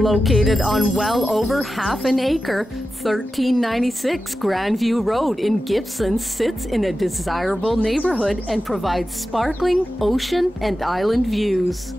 Located on well over half an acre, 1396 Grandview Road in Gibsons sits in a desirable neighborhood and provides sparkling ocean and island views.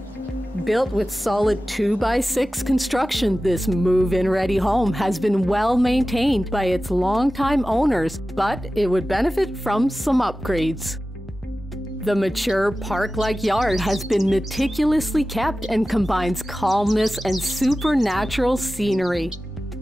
Built with solid 2x6 construction, this move in ready home has been well maintained by its longtime owners, but it would benefit from some upgrades. The mature park like yard has been meticulously kept and combines calmness and supernatural scenery.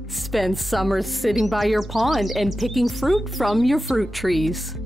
Spend summers sitting by your pond and picking fruit from your fruit trees.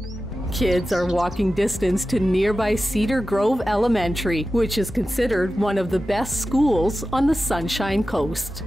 Kids are walking distance to nearby Cedar Grove Elementary, which is considered one of the best schools on the Sunshine Coast.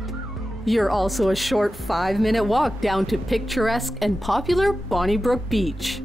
You're also a short five minute walk down to picturesque and popular Bonniebrook Beach.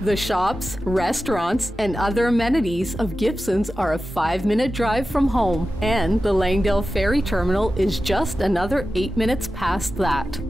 The shops, restaurants, and other amenities of Gibsons are a five minute drive from home, and the Langdale Ferry Terminal is just another eight minutes past that.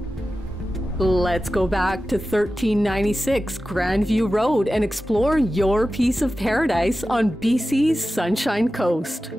Let's go back to 1396 Grandview Road and explore your piece of paradise on BC's Sunshine Coast.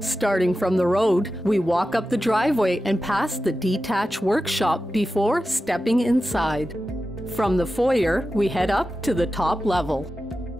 Starting from the road, we walk up the driveway and past the detached workshop before stepping inside. From the foyer, we head up to the top level.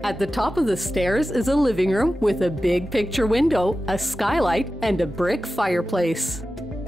At the top of the stairs is a living room with a big picture window, a skylight, and a brick fireplace.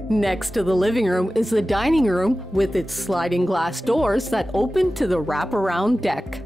Next to the living room is the dining room with its sliding glass doors that open to the wraparound deck.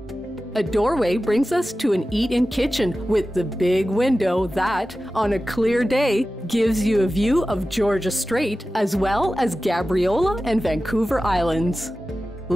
A doorway brings us to an eat in kitchen with the big window that, on a clear day, gives you a view of Georgia Strait as well as Gabriola and Vancouver Islands.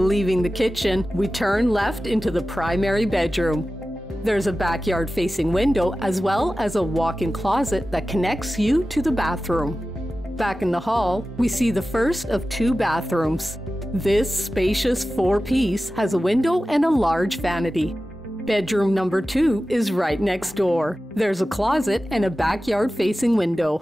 Leaving the kitchen, we turn left into the primary bedroom. There's a backyard facing window as well as a walk in closet that connects you to the bathroom. Back in the hall, we see the first of two bathrooms. This spacious four piece has a window and a large vanity. Bedroom number two is right next door. There's a closet and a backyard facing window.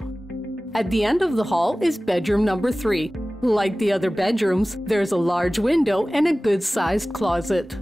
At the end of the hall is bedroom number three, like the other bedrooms, there's a large window and a good sized closet.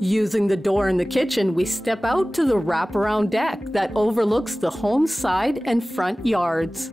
Using the door in the kitchen, we step out to the wraparound deck that overlooks the home side and front yards.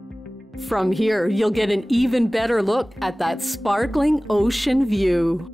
From here, you'll get an even better look at that sparkling ocean view.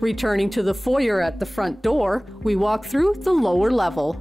Returning to the foyer at the front door, we walk through the lower level.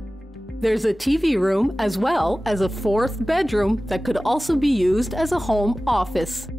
There's a TV room as well as a fourth bedroom that could also be used as a home office.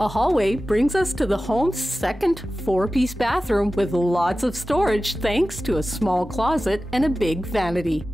A hallway brings us to the home's second four piece bathroom with lots of storage thanks to a small closet and a big vanity.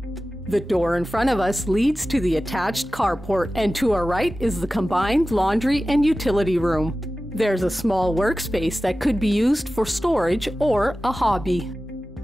The door in front of us leads to the attached carport, and to our right is the combined laundry and utility room. There's a small workspace that could be used for storage or a hobby.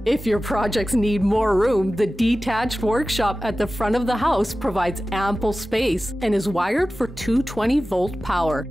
If your projects need more room, the detached workshop at the front of the house provides ample space and is wired for 220 volt power.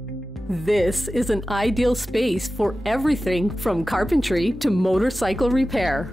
This is an ideal space for everything from carpentry to motorcycle repair.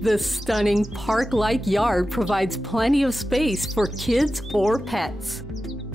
The stunning park like yard provides plenty of space for kids or pets.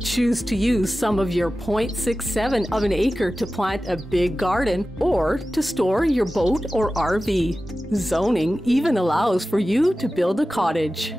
Choose to use some of your 0.67 of an acre to plant a big garden or to store your boat or RV. Zoning even allows for you to build a cottage.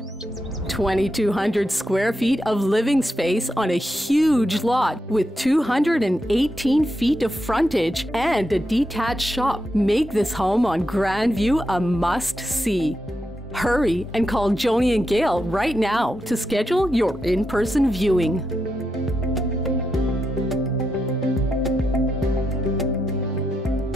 2,200 square feet of living space on a huge lot with 218 feet of frontage and a detached shop make this home on Grandview a must see. Hurry and call Joni and Gail right now to schedule your in person viewing.